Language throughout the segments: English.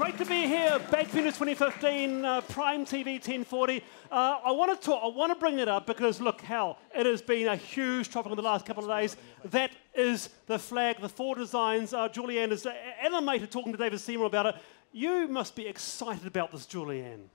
Great to be here. Back Benches 2015, uh, Prime TV 1040. Uh, I want to talk. I want to bring it up because look, hell, it has been a huge topic in the last couple of days. That is the flag, the four designs. Uh, Julie Anne is animated talking to David Seymour about it. You must be excited about this, Julie Anne.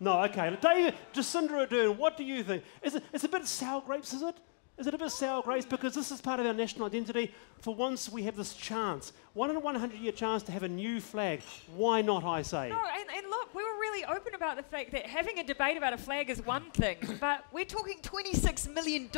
No, okay. David, Jacinda Ardern, what do you think? Is it, it's a bit sour grapes, is it? Is it a bit sour grapes? Because this is part of our national identity. For once, we have this chance, one in a 100 year chance to have a new flag. Why not, I say? No, and, and look, we were really open about the fact that having a debate about a flag is one thing, but we're talking $26 million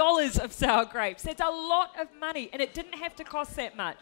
of sour grapes. That's a lot of money, and it didn't have to cost that much.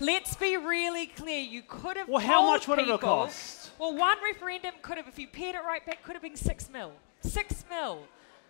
Let's be really clear. You could have. Well, how much would it have cost? Well, one referendum could have, if you paired it right back, could have been six mil. Six mil.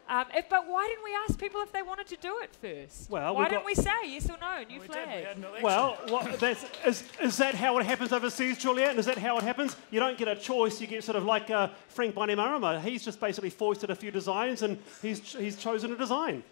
Um, if, but why didn't we ask people if they wanted to do it first? Well, why didn't we say yes or no, new we flag? Did. We well, what, is, is that how it happens overseas, Juliet? Is that how it happens? You don't get a choice. You get sort of like uh, Frank Bainimarama. He's just basically foisted a few designs and he's, he's chosen a design.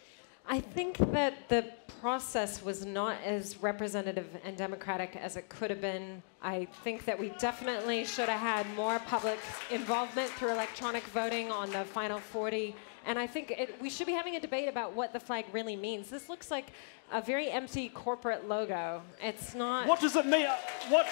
I think that the process was not as representative and democratic as it could have been. I think that we definitely should have had more public involvement through electronic voting on the final 40 and I think it, we should be having a debate about what the flag really means. This looks like a very empty corporate logo. It's not. What does it mean? What?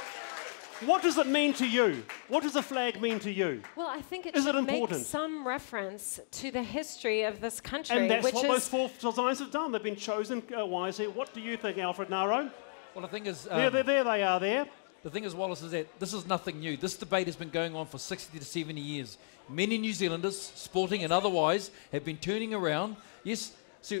What does it mean to you? What does a flag mean to you? Well, I think it is should it important? make some reference to the history of this country. And that's which what is those four designs have done. They've been chosen uh, wisely. What do you think, Alfred Ngaro? Well, the thing is, um, there, there, there they are. There. The thing is, Wallace, is that this is nothing new. This debate has been going on for 60 to 70 years. Many New Zealanders, sporting and otherwise, have been turning around. Yes, so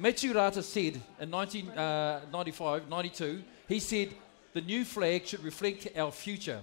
Matsurata said in 1995, uh, 92, he said the new flag should reflect our future,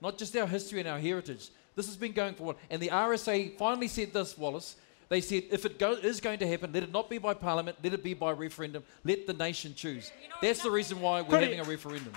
not just our history and our heritage. This has been going for what? And the RSA finally said this, Wallace. They said if it go, is going to happen, let it not be by parliament, let it be by referendum. Let the nation choose. You know, That's the reason why we're having a referendum.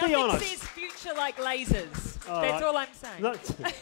Nothing be honest. says future like lasers. All That's right. all I'm saying.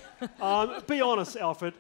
um, be honest, Alfred.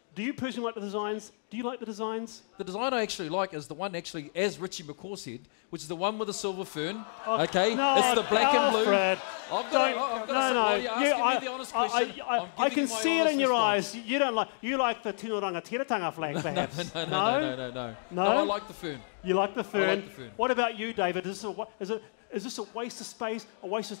Do you personally like the designs? Do you like the designs? The design I actually like is the one actually, as Richie McCaw said, which is the one with the silver fern. Oh, okay, no, it's the black Alfred. and blue. I've got, I've got no, no. Yeah, I, I, I, I can see it in your response. eyes. You don't like. You like the Tino Rangatiratanga flag, perhaps? no, no, no, no, no, no, no. No, I like the fern. You like the fern. I like the fern. What about you, David? Is this a, is it is this a waste of space, a waste of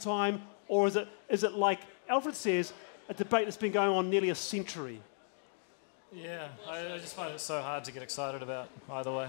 time, or is it, is it like Alfred says, a debate that's been going on nearly a century? Yeah, I, I just find it so hard to get excited about either way.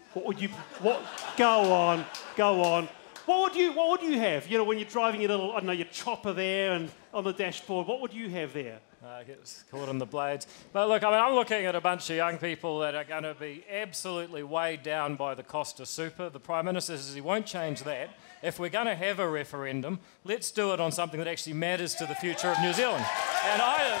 What would you, what, go on, go on. What would you, what would you have? You know, when you're driving your little, I don't know, your chopper there and on the dashboard, what would you have there? Uh, gets caught in the blades. But look, I mean, I'm looking at a bunch of young people that are going to be absolutely weighed down by the cost of super. The Prime Minister says he won't change that. If we're going to have a referendum, let's do it on something that actually matters to the future of New Zealand. And I,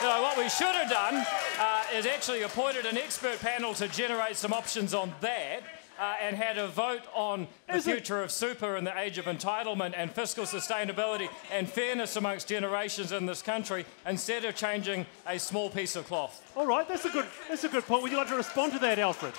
you know, what we should have done uh, is actually appointed an expert panel to generate some options on that uh, and had a vote on the Is future it? of super in the age of entitlement and fiscal sustainability and fairness amongst generations in this country instead of changing a small piece of cloth. All right, that's a good, that's a good point. Would you like to respond to that, Alfred?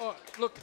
Oh, look,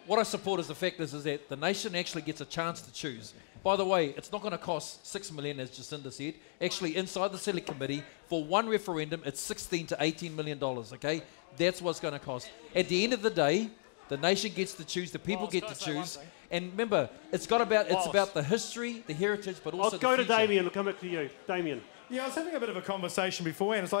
what I support is the fact is, is that the nation actually gets a chance to choose. By the way, it's not going to cost six million, as Jacinda said. Actually, inside the select committee, for one referendum, it's 16 to 18 million dollars. Okay, that's what's going to cost. At the end of the day, the nation gets to choose. The people get to choose. And remember, it's got about it's about the history, the heritage, but also. I'll go to Damien. I'll come back to you, Damien. Yeah, I was having a bit of a conversation beforehand. It's like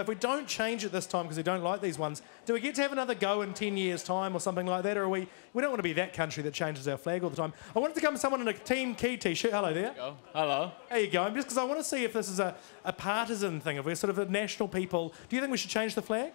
if we don't change it this time because we don't like these ones, do we get to have another go in ten years' time or something like that, or are we? We don't want to be that country that changes our flag all the time. I wanted to come to someone in a Team Key t-shirt. Hello there. Go. Hello. How you going? Just because I want to see if this is a, a partisan thing. If we're sort of a national people, do you think we should change the flag?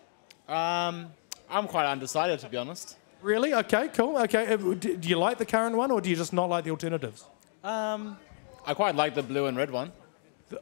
Um, I'm quite undecided to be honest. Really? Okay, cool. Okay. Uh, do you like the current one or do you just not like the alternatives? Um, I quite like the blue and red one. The,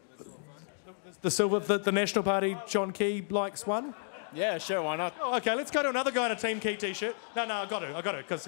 the silver, the, the, National Party, John Key likes one? Yeah, sure, why not? Oh, okay, let's go to another guy in a Team Key t-shirt. No, no, I got it, I got it. Because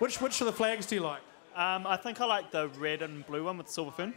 which, which of the flags do you like? Um, I think I like the red and blue one with silver fin.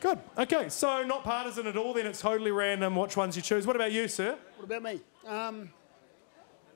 Good. Okay, so not partisan at all. Then it's totally random which ones you choose. What about you, sir? What about me? Um,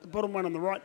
the bottom one on the right.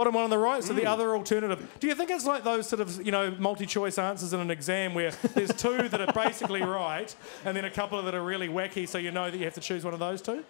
Bottom one on the right, so the hmm. other alternative. Do you think it's like those sort of, you know, multi-choice answers in an exam where there's two that are basically right and then a couple of that are really wacky, so you know that you have to choose one of those two?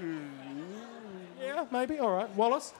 Hmm. Yeah, maybe. All right. Wallace?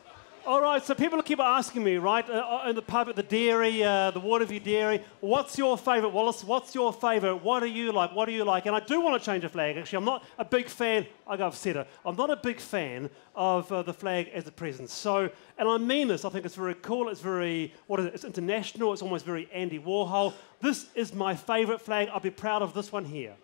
All right, so people keep asking me, right, uh, uh, in the pub at the dairy, uh, the Waterview Dairy, what's your favourite, Wallace? What's your favourite? What do you like? What do you like? And I do want to change the flag, actually. I'm not a big fan, like I've said it, I'm not a big fan of uh, the flag as a present. So, and I mean this, I think it's very cool, it's very, what is it, it's international, it's almost very Andy Warhol. This is my favourite flag, I'd be proud of this one here.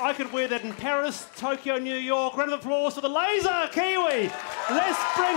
I could wear that in Paris, Tokyo, New York. Round of applause for the laser Kiwi. Let's bring.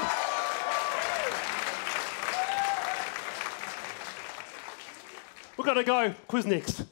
We're going to go. Quiz next.